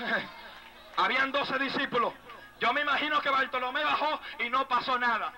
Habían 12 discípulos. Yo me imagino que Bartolomé bajó y no pasó nada.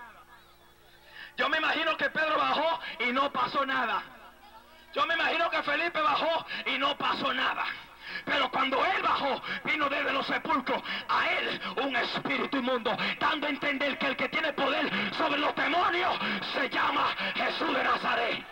Yo me imagino que Pedro bajó y no pasó nada. Yo me imagino que Felipe bajó y no pasó nada. Pero cuando él bajó, vino desde los sepulcros a él un espíritu inmundo, dando a entender que el que tiene poder sobre los demonios se llama Jesús de Nazaret.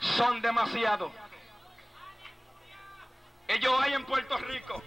Son demasiados. Ellos hay en Puerto Rico.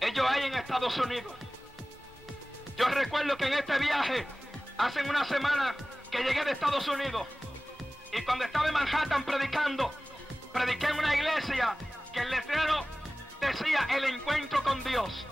Ellos hay en Estados Unidos. Yo recuerdo que en este viaje, hace una semana que llegué de Estados Unidos, y cuando estaba en Manhattan predicando, prediqué en una iglesia que el letrero decía el encuentro con Dios.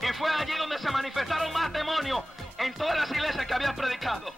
Y fue allí donde se manifestaron más demonios en todas las iglesias que había predicado.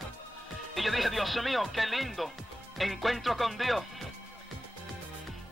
Y yo dije, Dios mío, qué lindo encuentro con Dios.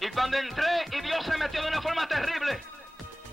Y cuando entré y Dios se metió de una forma terrible,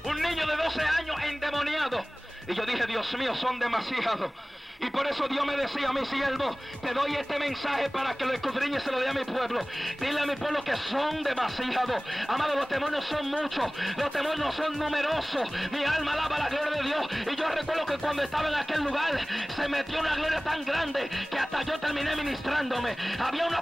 un niño de 12 años endemoniado. Y yo dije, Dios mío, son demasiados. Y por eso Dios me decía a mi siervo, te doy este mensaje para que lo escudriñe y se lo dé a mi pueblo. Dile a mi pueblo que son demasiados. Amado, los demonios son muchos. Los demonios son numerosos. Mi alma alaba la gloria de Dios. Y yo recuerdo que cuando estaba en aquel lugar, se metió una gloria tan grande que hasta yo terminé ministrándome. Había una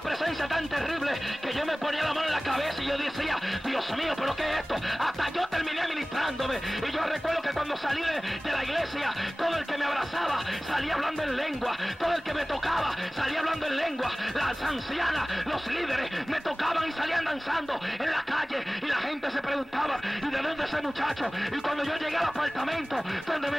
presencia tan terrible que yo me ponía la mano en la cabeza y yo decía, Dios mío, pero ¿qué es esto? Hasta yo terminé ministrándome. Y yo recuerdo que cuando salí de, de la iglesia, todo el que me abrazaba salía hablando en lengua. Todo el que me tocaba salía hablando en lengua. Las ancianas, los líderes me tocaban y salían danzando en la calle. Y la gente se preguntaba, ¿y de dónde ese muchacho? Y cuando yo llegué al apartamento donde me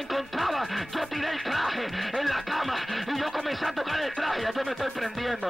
encontraba, yo tiré el traje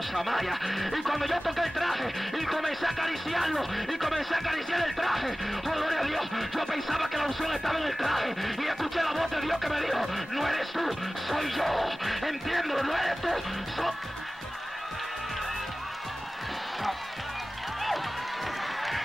Samaya. Y cuando yo toqué el traje y comencé a acariciarlo y comencé a acariciar el traje, oh gloria a Dios, yo pensaba que la unción estaba en el traje y escuché la voz de Dios que me dijo, no eres tú, soy yo. Entiendo, no eres tú. So-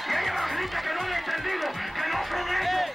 Y hay evangelitas que no han entendido, que no son ellos.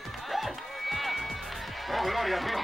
Oh, gloria a Dios.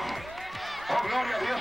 Oh, gloria a Dios.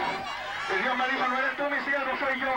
Y Dios me dijo, no eres tú mi siervo, soy yo.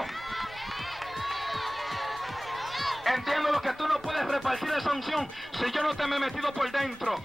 Entiendo lo que tú no puedes repartir esa unción si yo no te me he metido por dentro.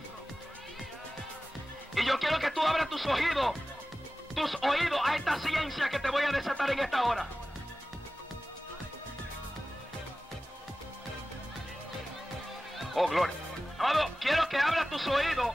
Y yo quiero que tú abras tus oídos, tus oídos a esta ciencia que te voy a desatar en esta hora. Oh, gloria. Amado, quiero que abras tus oídos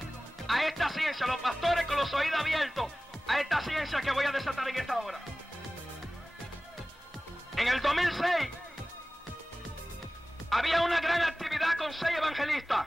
a esta ciencia, los pastores con los oídos abiertos, a esta ciencia que voy a desatar en esta hora. En el 2006 había una gran actividad con seis evangelistas.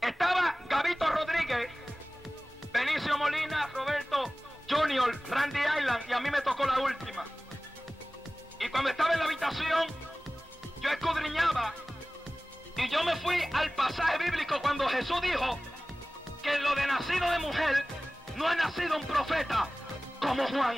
Estaba Gabito Rodríguez, Benicio Molina, Roberto Junior, Randy Island y a mí me tocó la última. Y cuando estaba en la habitación, yo escudriñaba y yo me fui al pasaje bíblico cuando Jesús dijo que lo de nacido de mujer no ha nacido un profeta como Juan.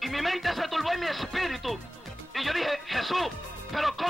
Y mi mente se turbó en mi espíritu. Y yo dije, Jesús,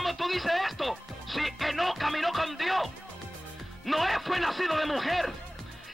¿cómo tú dices esto? Si Enoch caminó con Dios. Noé fue nacido de mujer.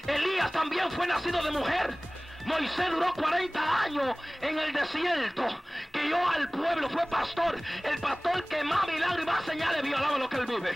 Elías también fue nacido de mujer. Moisés duró 40 años en el desierto. Guió al pueblo, fue pastor. El pastor que más milagros y más señales violaba lo que él vive.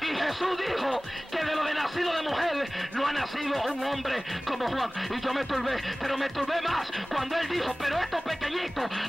Y Jesús dijo que de lo de nacido de mujer no ha nacido un hombre como Juan. Y yo me turbé, pero me turbé más cuando él dijo, pero estos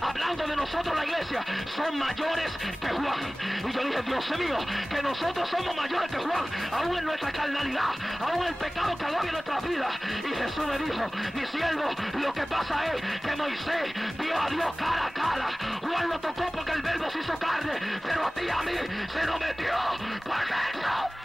hablando de nosotros la iglesia, son mayores que Juan. Y yo dije, Dios mío, que nosotros somos mayores que Juan, aún en nuestra carnalidad, aún el pecado que agobia nuestra vida. Y Jesús me dijo, mi siervo, lo que pasa es que Moisés vio a Dios cara a cara. Juan lo tocó porque el verbo se hizo carne, pero a ti y a mí se nos metió por dentro.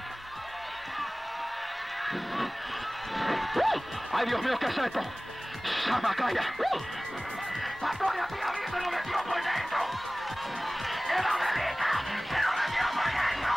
¡Uh! Ay, Dios mío, ¿qué es esto? Samacaya. ¡Uh! Pastor, y a ti y a se nos metió por dentro. Evangelista, se nos metió por dentro.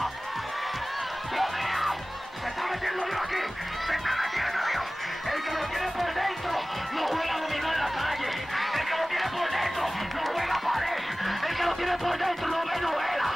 Se está metiendo Dios aquí. Se está metiendo Dios. El que lo tiene por dentro no juega dominó en la calle. El que lo tiene por dentro no juega pared. El que lo tiene por dentro no ve novela.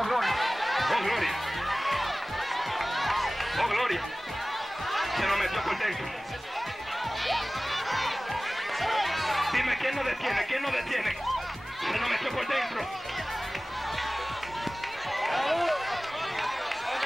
Oh, gloria. Oh, gloria. Oh, gloria. Se nos metió por dentro. Dime, ¿quién nos detiene? ¿Quién nos detiene? Se nos metió por dentro.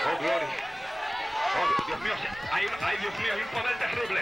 Oh, gloria. Oh, Dios mío, hay, ay, Dios mío, hay un poder terrible.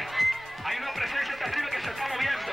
Hay una presencia terrible que se está moviendo.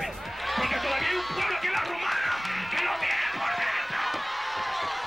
Que. Porque todavía hay un pueblo aquí en la romana que lo tiene por dentro.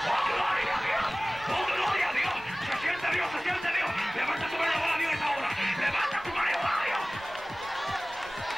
¡Oh, gloria a Dios! ¡Oh, gloria a Dios! ¡Se siente Dios, se siente Dios! ¡Levanta tu mano a Dios esta hora! ¡Levanta tu mano a Dios!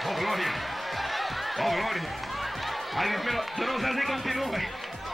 ¡Oh, gloria! ¡Oh, gloria! Ay, Dios mío, yo no sé si continúe.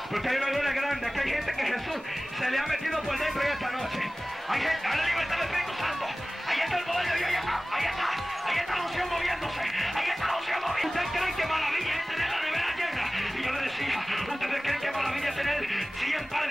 Porque hay una gloria grande. Aquí hay gente que Jesús se le ha metido por dentro en esta noche. Hay gente, hay la libertad del Espíritu Santo. Ahí está el poder de Dios.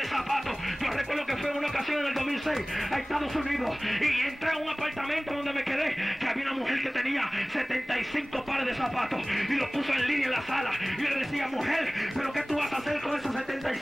Zapatos? Yo recuerdo que fue en una ocasión en el 2006 a Estados Unidos y entré a un apartamento donde me quedé que había una mujer que tenía 75 pares de zapatos y los puso en línea en la sala. Y le decía, mujer, ¿pero qué tú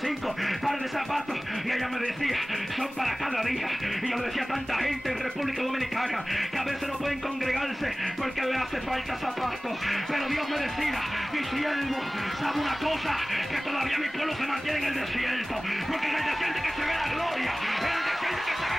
75 pares de zapatos? Y ella me decía, son para cada día. Y yo decía tanta gente en República Dominicana que a veces no pueden congregarse porque le hace falta zapatos. Pero Dios me decía, mi siervo, ¿sabe una cosa? Que todavía mi pueblo se mantiene en el desierto. Porque en el desierto es que se ve la gloria. En el desierto es que se ve...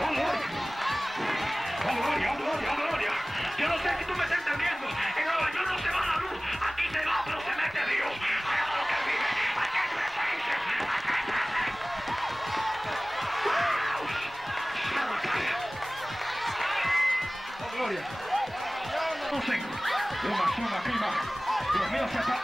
¡Oh, gloria! ¡Oh, gloria,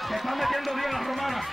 se está, metiendo Dios en las romanas.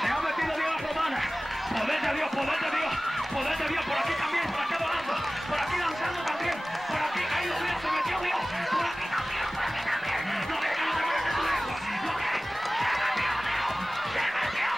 Se ha metido Dios las romanas. Poder de Dios, poder de Dios, poder de Dios. Por aquí también, por aquí adorando. Por aquí danzando también. Por aquí, ahí Dios se metió Dios. Por aquí también, por aquí también. No dejes que no te mueras tu lengua. No dejes. Se metió Dios. Se metió.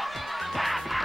Papá.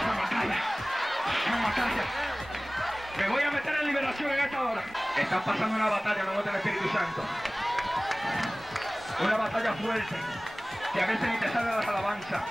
Samacaya. Samacaya. Me voy a meter en liberación en esta hora. Están pasando una batalla, no del Espíritu Santo. Una batalla fuerte. Que a veces ni te salen las alabanzas.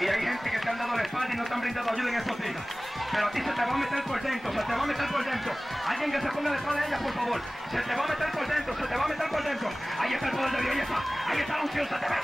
Y hay gente que te han dado la espalda y no te han brindado ayuda en estos días. Pero a ti se te va a meter por dentro, se te va a meter por dentro. Alguien que se ponga detrás de ella, por favor. Se te va a meter por dentro, se te va a meter por dentro. Ahí está el poder de Dios, ahí está. Ahí está la unción, se te. ¡Poder!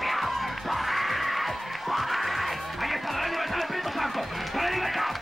¡Poder! Ahí está, la libertad del Espíritu Santo. ¡Dale libertad!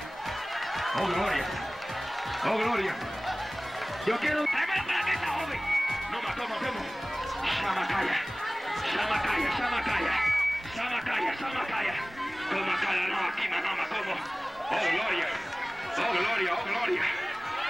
¡Oh, gloria! ¡Oh, gloria! Yo quiero... ¡Tráemela para acá esta joven! No, mató, matemos. Samacaya. Samacaya, Samacaya. Samacaya, Samacaya. Samacaya, no, aquí, mamá, como. Oh, gloria. Oh, gloria, oh, gloria.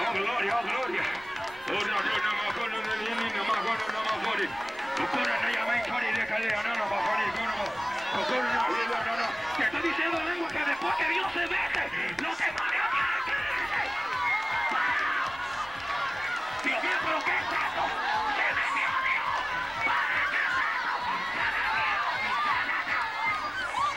Oh, gloria, oh, gloria. Oh, no, no, no, no, no, no, no, no, no, no, no, no, no, no, no, no, no. No, no, no. Te estoy diciendo en lengua que después que Dios se demonios tienen que irse. Dios mío, pero ¿qué es esto?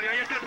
Está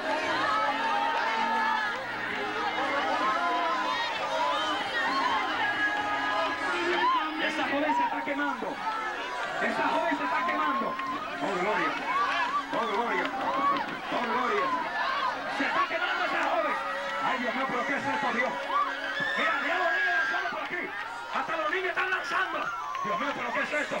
Dios mío, pero ¿qué es esto?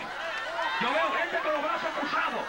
Yo veo gente con los brazos cruzados.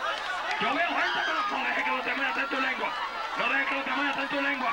Yo veo gente con los... No dejes que los demonios en tu lengua. No dejes que los demonios en tu lengua.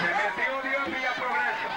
Se metió Dios en Villa Progreso.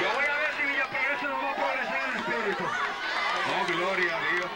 Yo voy a ver si Villa Progreso no va a progresar en el espíritu. Oh, gloria a Dios.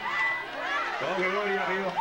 Oh, gloria a Dios.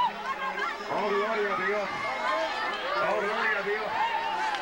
Oh, gloria a Dios. Oh, gloria a Dios.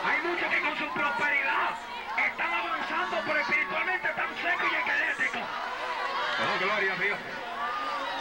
Hay muchos que con su prosperidad están avanzando, pero espiritualmente están secos y esqueléticos. Oh, gloria a Dios.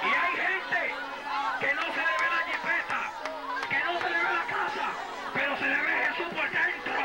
Y hay gente que no se le ve la jipeta, que no se le ve la casa, pero se le ve Jesús por dentro.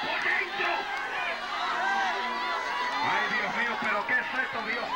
Por dentro. Ay, Dios mío, pero ¿qué es esto, Dios?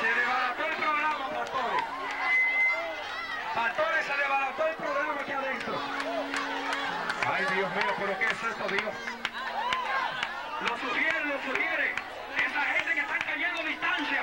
Se desbarató el programa, pastores. Pastores, se desbarató el programa aquí adentro. Ay, Dios mío, pero ¿qué es esto, Dios? Lo sugiere, lo sugiere. Esa gente que están cayendo a distancia.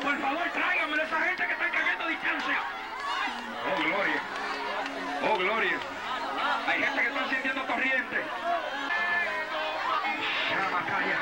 Por favor, tráiganme esa gente que está cayendo a distancia. Oh, gloria. Oh, gloria. Hay gente que están sintiendo corriente. Shamacaya.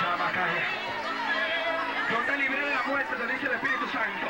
Shamacaya. Yo te libré de la muerte, te dice el Espíritu Santo.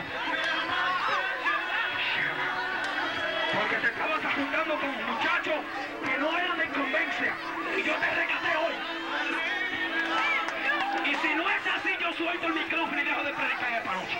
Suelto el micrófono y dejo de predicar noche.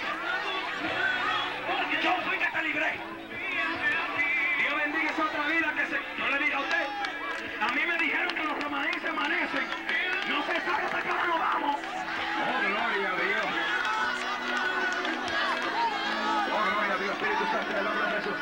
Porque yo fui que te libré. Dios bendiga esa otra vida que se... Yo le dije a usted. A mí me dijeron que los romanenses amanecen. No se sabe hasta que ahora no vamos. Oh, gloria a Dios. Oh, gloria a Dios, Espíritu Santo, en el nombre de Jesús.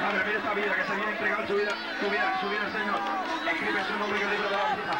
Padre, mira esta vida que se viene a entregar su vida, su vida, su vida Señor. Escribe su nombre en el libro de la vida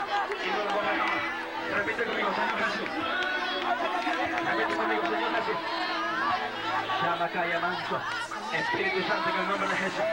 y no lo borra jamás. Repite conmigo, Señor Jesús. Llama, calla. Espíritu Santo, en el nombre de Jesús.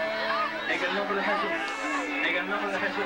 En el nombre de Jesús. En el nombre de Jesús.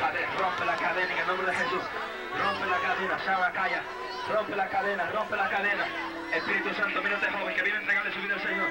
Padre, rompe la cadena en el nombre de Jesús. Rompe la cadena, llama, calla. Rompe la cadena, rompe la cadena. Espíritu Santo, mira este joven que viene a entregarle su vida al Señor.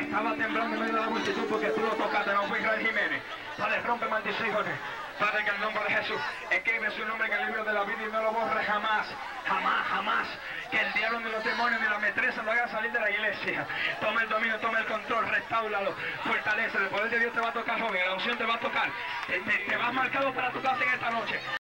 Estaba temblando en medio de la multitud porque tú lo tocaste, no fue Israel Jiménez. Padre, rompe maldiciones. Padre, en el nombre de Jesús, escribe su nombre en el libro de la vida y no lo borre jamás, jamás, jamás. Que el diablo ni los demonios ni la metresa lo hagan salir de la iglesia. Toma el dominio, toma el control, restáuralo, fortalece. El poder de Dios te va a tocar, joven, la unción te va a tocar. Te, te- te vas marcado para tu casa en esta noche.